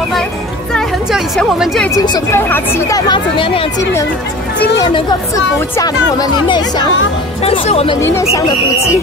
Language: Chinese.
我们在很久以前，我们就已经准备好，期待妈祖娘娘今年今年能够赐福降临我们林内乡，这是我们林内乡的福气。